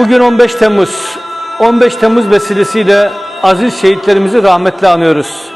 Bugün 15 Temmuz. 15 Temmuz vesilesiyle aziz şehitlerimizi rahmetle anıyoruz.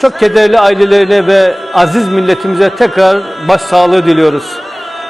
Çok kederli ailelerine ve aziz milletimize tekrar başsağlığı diliyoruz.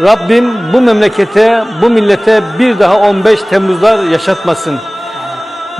Rabbim bu memlekete, bu millete bir daha 15 Temmuzlar yaşatmasın.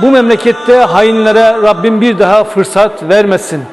Bu memlekette hainlere Rabbim bir daha fırsat vermesin.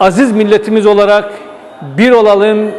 Aziz milletimiz olarak bir olalım,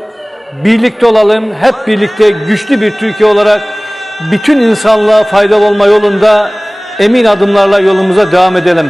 birlikte olalım, hep birlikte güçlü bir Türkiye olarak bütün insanlığa faydalı olma yolunda emin adımlarla yolumuza devam edelim.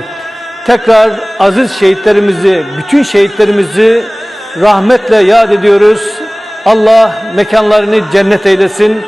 Tekrar aziz şehitlerimizi, bütün şehitlerimizi rahmetle yad ediyoruz. Allah mekanlarını cennet eylesin.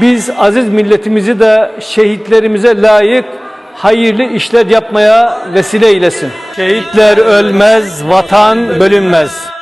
Biz aziz milletimizi de şehitlerimize layık hayırlı işler yapmaya vesile eylesin. Şehitler ölmez, vatan bölünmez.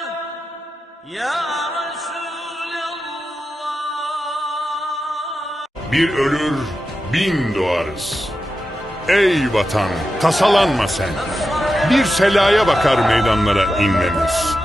Bir ölür, bin doğarız. Ey vatan, tasalanma sen. Bir selaya bakar meydanlara inmemiz.